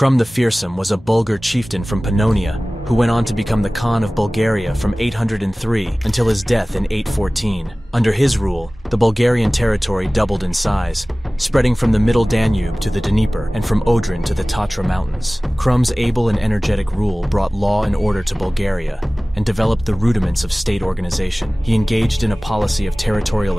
Krum the Fearsome was a Bulgar chieftain from Pannonia who went on to become the Khan of Bulgaria from 803 until his death in 814. Under his rule, the Bulgarian territory doubled in size, spreading from the middle Danube to the Dnieper and from Odrin to the Tatra Mountains. Krum's able and energetic rule brought law and order to Bulgaria and developed the rudiments of state organization. He engaged in a policy of territorial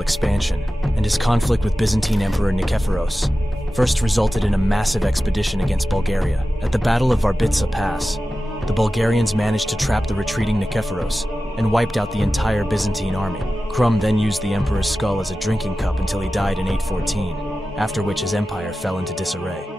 expansion, and his conflict with Byzantine Emperor Nikephoros first resulted in a massive expedition against Bulgaria. At the Battle of Varbitsa Pass, the Bulgarians managed to trap the retreating Nikephoros and wiped out the entire Byzantine army. Krum then used the emperor's skull as a drinking cup until he died in 814, after which his empire fell into disarray.